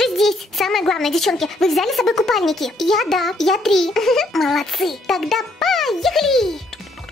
уже здесь. Самое главное, девчонки, вы взяли с собой купальники? Я да, я три. Молодцы. Тогда поехали!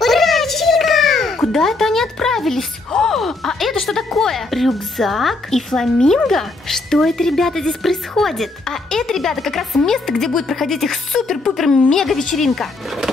Ура, вечеринка! Куда это они отправились? О, а это что такое? Рюкзак и фламинго? Что это, ребята, здесь происходит? А это, ребята, как раз место, где будет проходить их супер-пупер-мега-вечеринка.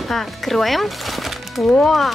Откроем. О,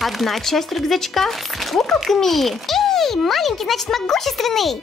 одна часть рюкзачка с куколками. Эй, маленький, значит могущественный.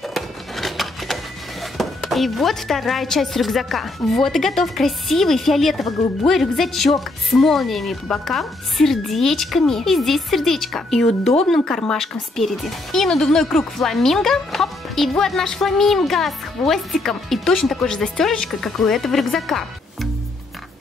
И вот вторая часть рюкзака. Вот и готов красивый фиолетово-голубой рюкзачок с молниями по бокам, сердечками, и здесь сердечко, и удобным кармашком спереди. И надувной круг фламинго, хоп, и вот наш фламинго с хвостиком и точно такой же застежечкой, как у этого рюкзака.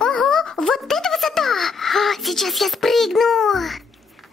Ого, вот это высота! А, сейчас я спрыгну.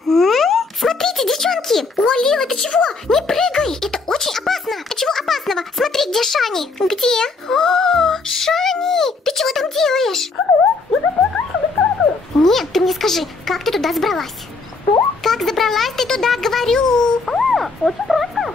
М? Смотрите, девчонки! О, Лила, ты чего? Не прыгай! Это очень опасно! А чего опасного? Смотри, где Шани? Где? О, Шани! Ты чего там делаешь? Нет, ты мне скажи, как ты туда забралась? Как забралась ты туда, говорю? очень просто.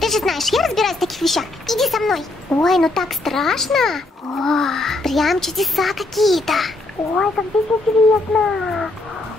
Ты же знаешь, я разбираюсь в таких вещах. Иди со мной. Ой, ну так страшно. О, прям чудеса какие-то. Ой, как здесь интересно.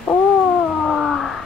О.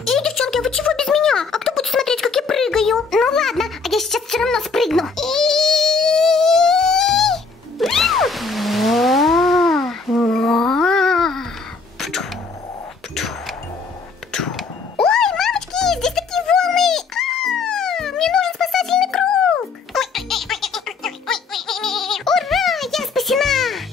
Эй, девчонки, а вы чего без меня? А кто будет смотреть, как я прыгаю? Ну ладно, а я сейчас все равно спрыгну. Ой,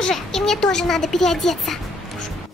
уже. И мне тоже надо переодеться.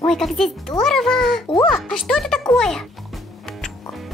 Ой, как здесь здорово. О, а что это такое?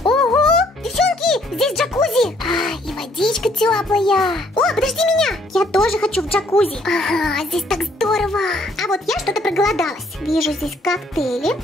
Ого, девчонки, здесь джакузи. А, и водичка теплая. О, подожди меня. Я тоже хочу в джакузи. Ага, здесь так здорово. А вот я что-то проголодалась. Вижу здесь коктейли.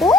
О,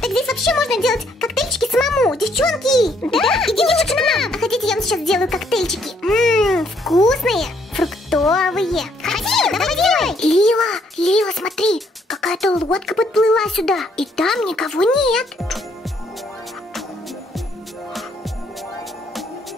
так здесь вообще можно делать коктейльчики самому, девчонки. Да, идите к нам. А хотите, сейчас сделаю коктейльчики? Ммм, вкусные, фруктовые. Хотим, давай делай. Лила, Лила, смотри, какая-то лодка подплыла сюда, и там никого нет.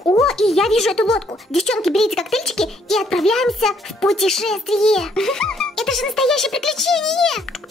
О, и я вижу эту лодку. Девчонки, берите коктейльчики и отправляемся в путешествие. Это же настоящее приключение.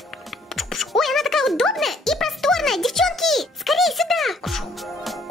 Ой, она такая удобная и просторная. Девчонки, скорее сюда.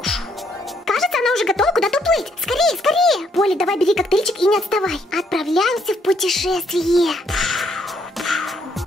Кажется, она уже готова куда-то уплыть. Скорее, скорее. Поля, давай бери коктейльчик и не отставай. Отправляемся в путешествие.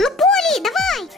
Ну, Поли, давай.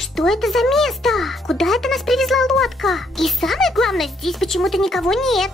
Что это за место? Куда это нас привезла лодка? И самое главное, здесь почему-то никого нет.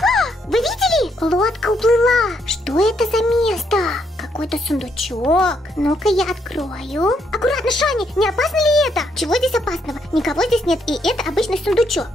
А, вы видели? Лодка уплыла. Что это за место? Какой-то сундучок. Ну-ка я открою. Аккуратно, Шани, не опасно ли это? Чего здесь опасного? Никого здесь нет, и это обычный сундучок.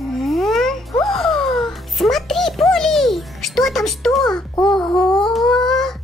О, Смотри, Поли! Что там, что? Ого!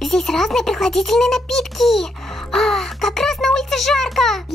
Здесь разные прохладительные напитки.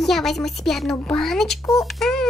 Я возьму себе одну баночку.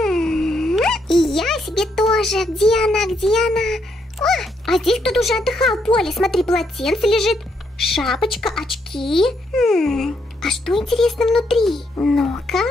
М, И я себе тоже. Где она, где она? О, а здесь кто-то уже отдыхал, Поли. Смотри, полотенце лежит. Шапочка, очки. М, А что интересно внутри? Ну-ка.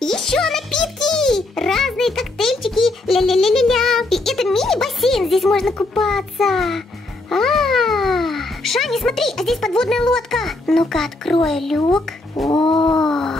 Еще напитки! Разные коктейльчики, ля-ля-ля-ля-ля. И это мини-бассейн, здесь можно купаться. А, Шани, смотри, а здесь подводная лодка. Ну-ка, открою люк. О,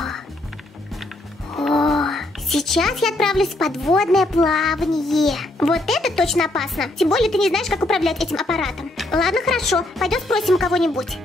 о, сейчас я отправлюсь в подводное плавание. Вот это точно опасно. Тем более ты не знаешь, как управлять этим аппаратом. Ладно, хорошо, пойдем спросим кого-нибудь.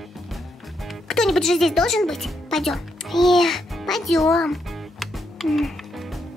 Кто-нибудь же здесь должен быть? Пойдем. Э, пойдем.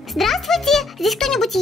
Здравствуйте! Здесь кто-нибудь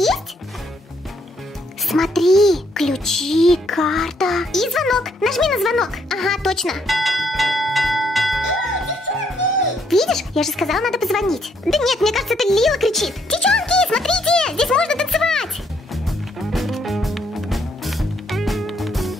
Смотри, ключи, карта. И звонок. Нажми на звонок. Ага, точно. Видишь, я же сказала, надо позвонить. Да нет, мне кажется, это Лила кричит. Девчонки, смотрите, здесь можно танцевать.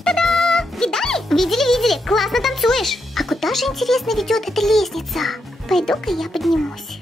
Та-да! Видали? Видели, видели. Классно танцуешь. А куда же, интересно, ведет эта лестница? Пойду-ка я поднимусь.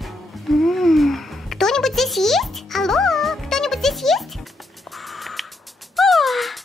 М-м. Кто-нибудь здесь есть? Алло, кто-нибудь здесь есть?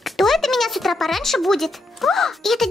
Кто это меня с утра пораньше будет? О, эта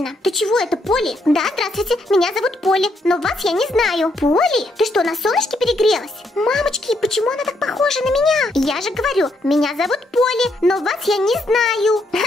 внимательно. Ты чего это, Поли? Да, здравствуйте, меня зовут Поли, но вас я не знаю. Поли, ты что, на солнышке перегрелась? Мамочки, почему она так похожа на меня? Я же говорю, меня зовут Поли, но вас я не знаю.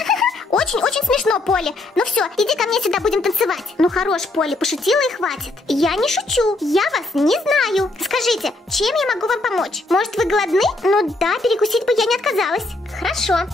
Очень-очень смешно, Поли. Ну все, иди ко мне сюда, будем танцевать. Ну хорош, Поли, пошутила и хватит. Я не шучу, я вас не знаю. Скажите, чем я могу вам помочь? Может, вы голодны? Ну да, перекусить бы я не отказалась. Хорошо.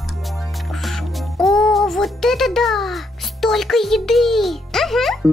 О, вот это да! Столько еды! Угу.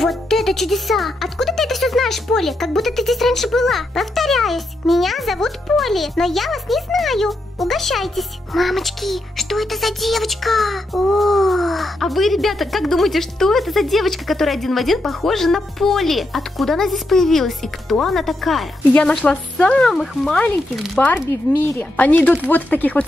Вот это чудеса! Откуда ты это все знаешь, Поли? Как будто ты здесь раньше была. Повторяюсь, меня зовут Поли, но я вас не знаю. Угощайтесь. Мамочки, что это за девочка? О, А вы, ребята, как думаете, что это за девочка, которая один в один похожа на Поли? Откуда она здесь появилась и кто она такая? Я нашла самых маленьких Барби в мире. Они идут вот в таких вот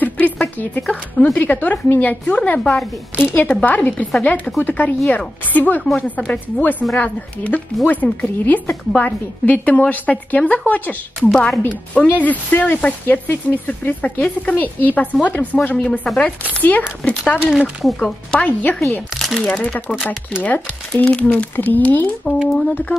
сюрприз-пакетиках, внутри которых миниатюрная Барби. И эта Барби представляет какую-то карьеру. Всего их можно собрать 8 разных видов, 8 карьеристок Барби. Ведь ты можешь стать кем захочешь. Барби. У меня здесь целый пакет с этими сюрприз-пакетиками и посмотрим, сможем ли мы собрать всех представленных кукол. Поехали! Первый такой пакет. И внутри... О, она такая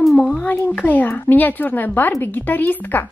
маленькая. Миниатюрная Барби гитаристка.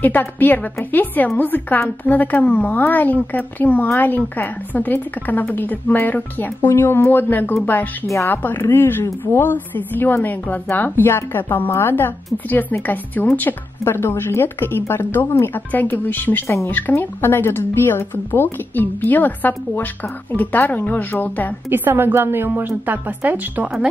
Итак, первая профессия музыкант. Она такая маленькая, прималенькая. Смотрите, как она выглядит в моей руке. У нее модная голубая шляпа, рыжие волосы, зеленые глаза, яркая помада, интересный костюмчик бордовой жилеткой и бордовыми обтягивающими штанишками. Она идет в белой футболке и белых сапожках. Гитара у нее желтая. И самое главное, ее можно так поставить, что она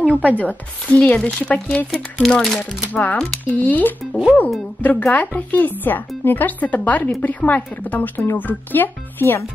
не упадет. Следующий пакетик, номер два. И у, другая профессия. Мне кажется, это Барби парикмахер, потому что у нее в руке фен.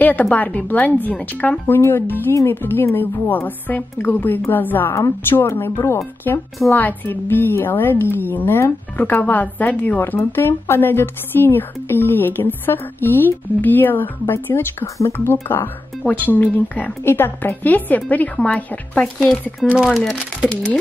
Это Барби блондиночка. У нее длинные предлинные волосы, голубые глаза, черные бровки, платье белое, длинное, рукава завернутые. Она идет в синих леггинсах и белых ботиночках на каблуках. Очень миленькая. Итак, профессия парикмахер. Пакетик номер три.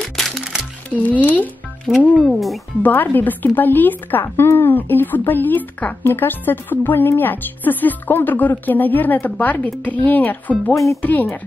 И у, Барби баскетболистка М, или футболистка. Мне кажется, это футбольный мяч. Со свистком в другой руке. Наверное, это Барби тренер, футбольный тренер.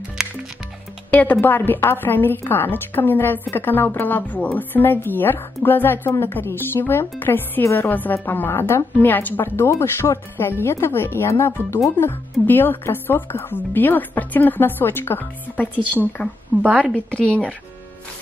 Это Барби афроамериканочка. Мне нравится, как она убрала волосы наверх. Глаза темно-коричневые, красивая розовая помада, мяч бордовый, шорты фиолетовые, и она в удобных белых кроссовках, в белых спортивных носочках. Симпатичненько. Барби тренер.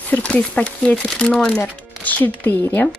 Сюрприз-пакетик номер 4.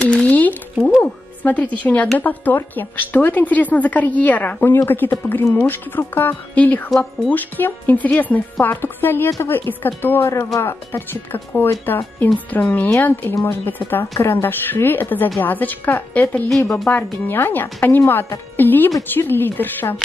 И... Ух, Смотрите, еще ни одной повторки. Что это, интересно, за карьера? У нее какие-то погремушки в руках или хлопушки. Интересный фартук фиолетовый, из которого торчит какой-то инструмент, или, может быть, это карандаши, это завязочка. Это либо Барби-няня, аниматор, либо чирлидерша.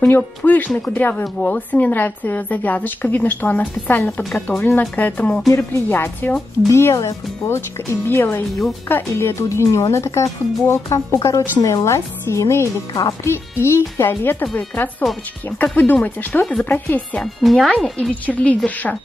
У нее пышные кудрявые волосы, мне нравится ее завязочка, видно, что она специально подготовлена к этому мероприятию. Белая футболочка и белая юбка, или это удлиненная такая футболка, укороченные лосины или капри и фиолетовые кроссовочки. Как вы думаете, что это за профессия? Няня или черлидерша?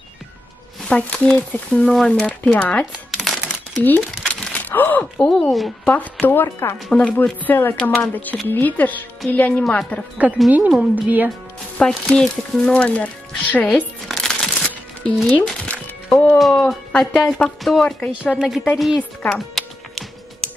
Пакетик номер пять и о, повторка. У нас будет целая команда черлидерш или аниматоров. Как минимум две. Пакетик номер 6. И... О, опять повторка. Еще одна гитаристка.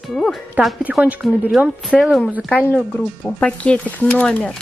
Ух. Так, потихонечку наберем целую музыкальную группу. Пакетик номер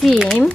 7.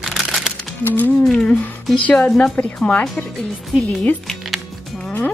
М-м-м. Еще одна парикмахер или стилист.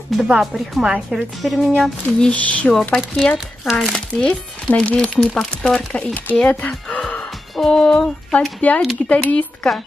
Два парикмахера теперь у меня. Еще пакет. А здесь, надеюсь, не повторка. И это... О, опять гитаристка.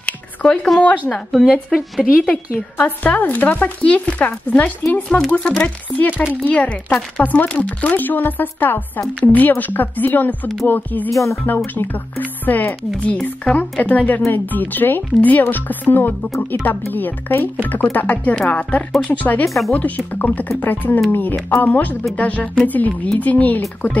Сколько можно? У меня теперь три таких. Осталось два пакетика. Значит, я не смогу собрать все карьеры. Так, посмотрим, кто еще у нас остался. Девушка в зеленой футболке и зеленых наушниках с диском. Это, наверное, диджей. Девушка с ноутбуком и таблеткой. Это какой-то оператор. В общем, человек, работающий в каком-то корпоративном мире. А может быть, даже на телевидении или какой-то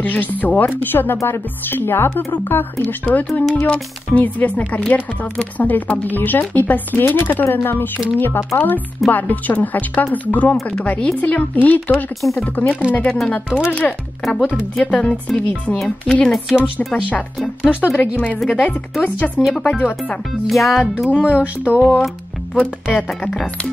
режиссер. Еще одна Барби с шляпой в руках. Или что это у нее? Неизвестная карьера. Хотелось бы посмотреть поближе. И последняя, которая нам еще не попалась. Барби в черных очках с громкоговорителем. И тоже какими-то документами, наверное, она тоже работает где-то на телевидении. Или на съемочной площадке. Ну что, дорогие мои, загадайте, кто сейчас мне попадется. Я думаю, что вот это как раз.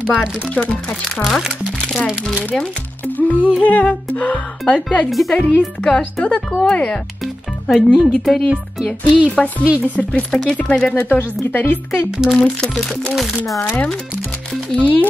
Барби в черных очках. Проверим. Нет, опять гитаристка. Что такое? Одни гитаристки. И последний сюрприз-пакетик, наверное, тоже с гитаристкой. Но мы сейчас это узнаем. И...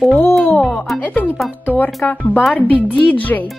О, а это не повторка. Барби Диджей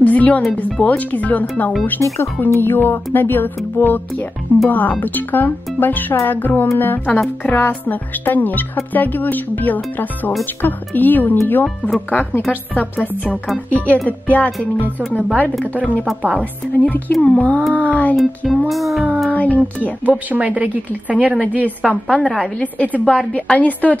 в зеленой бейсболочке, зеленых наушниках. У нее на белой футболке бабочка большая, огромная. Она в красных штанишках обтягивающих, белых кроссовочках. И у нее в руках, мне кажется, пластинка. И это пятая миниатюрная Барби, которая мне попалась. Они такие маленькие, маленькие. В общем, мои дорогие коллекционеры, надеюсь, вам понравились эти Барби. Они стоят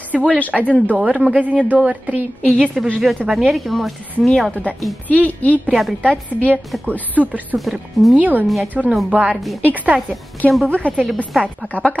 всего лишь 1 доллар в магазине Доллар 3. И если вы живете в Америке, вы можете смело туда идти и приобрести приобретать себе такую супер-супер милую миниатюрную Барби. И, кстати, кем бы вы хотели бы стать? Пока-пока!